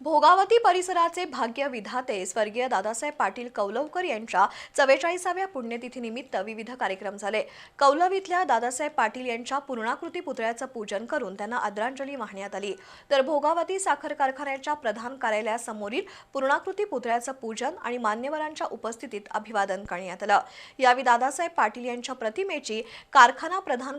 भोगावती परिसराचे भाग्य विधाते स्वर्गीय दादासाहेब पाटील कौलवकर यांच्या चव्वेचाळीसाव्या पुण्यतिथीनिमित्त विविध कार्यक्रम झाले. कौलवीतल्या दादासाहेब पाटील यांच्या पूर्णाकृती पुतळ्याचं पूजन करून त्यांना आदरांजली वाहण्यात आली. तर भोगावती साखर कारखान्याच्या प्रधान कार्यालयासमोरील पूर्णाकृती पुतळ्याचं पूजन आणि मान्यवरांच्या उपस्थितीत अभिवादन करण्यात आलं. यावेळी दादासाहेब पाटील यांच्या प्रतिमेची कारखाना प्रधान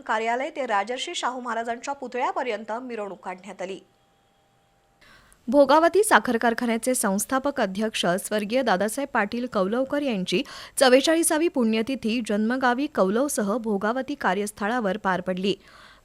कार्यालय ते राजर्षी शाहू महाराजांच्या पुतळ्यापर्यंत मिरवणूक काढण्यात आली. भोगावती साखर कारखान्याचे संस्थापक अध्यक्ष स्वर्गीय दादासाहेब पाटील कौलवकर यांची चव्वेचाळीसावी पुण्यतिथी जन्मगावी कौलवसह भोगावती कार्यस्थळावर पार पडली.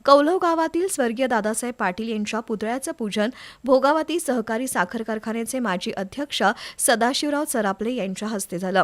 कौलव गावातील स्वर्गीय दादासाहेब पाटील यांच्या पुतळ्याचं पूजन भोगावती सहकारी साखर कारखान्याचे माजी अध्यक्ष सदाशिवराव सरापले यांच्या हस्ते झालं.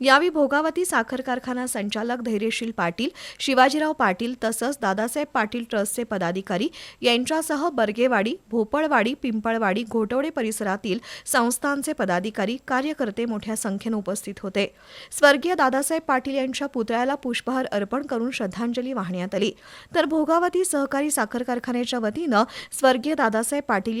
यावेळी भोगावती साखर कारखाना संचालक धैर्यशील पाटील शिवाजीराव पाटील तसंच दादासाहेब पाटील ट्रस्टचे पदाधिकारी यांच्यासह बर्गेवाडी भोपळवाडी पिंपळवाडी घोटवडे परिसरातील संस्थांचे पदाधिकारी कार्यकर्ते मोठ्या संख्येनं उपस्थित होते. स्वर्गीय दादासाहेब पाटील यांच्या पुतळ्याला पुष्पहार अर्पण करून श्रद्धांजली वाहण्यात आली. तर भोगावती सहकारी साखर कारखान्याच्या वतीनं स्वर्गीय दादासाहेब पाटील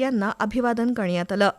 यांना अभिवादन करण्यात आलं.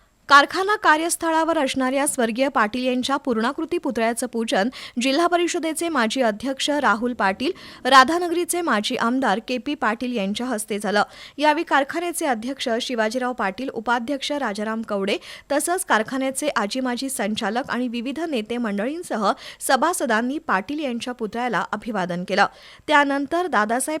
कारखाना कार्यस्थळावर असणाऱ्या स्वर्गीय पाटील यांच्या पूर्णाकृती पुतळ्याचं पूजन जिल्हा परिषदेचे माजी अध्यक्ष राहुल पाटील राधानगरीचे माजी आमदार के पी पाटील यांच्या हस्ते झालं. यावेळी कारखान्याचे अध्यक्ष शिवाजीराव पाटील उपाध्यक्ष राजाराम कवडे तसंच कारखान्याचे आजी माजी संचालक आणि विविध नेते मंडळींसह सभासदांनी पाटील यांच्या पुतळ्याला अभिवादन केलं. त्यानंतर दादासाहेब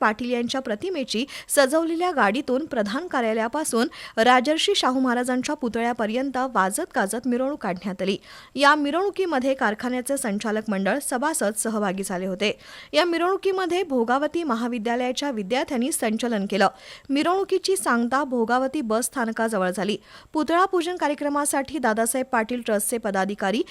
पाटील यांच्या प्रतिमेची सजवलेल्या गाडीतून प्रधान कार्यालयापासून राजर्षी शाहू महाराजांच्या पुतळ्यापर्यंत वाजत गाजत मिरवणूक काढण्यात आली. या मिरवणुकीमध्ये कारखान्याचे संचालक मंडळ सभासद सहभागी झाले होते. या मिरवणुकीमध्ये भोगावती महाविद्यालयाच्या विद्यार्थ्यांनी संचलन केलं. मिरवणुकीची सांगता भोगावती बस स्थानकाजवळ झाली. पुतळा पूजन कार्यक्रमासाठी दादासाहेब पाटील ट्रस्टचे पदाधिकारी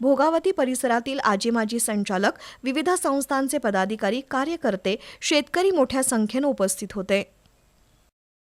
भोगावती परिसरातील आजी माजी संचालक विविध संस्थांचे पदाधिकारी कार्यकर्ते शेतकरी मोठ्या संख्येनं उपस्थित होते.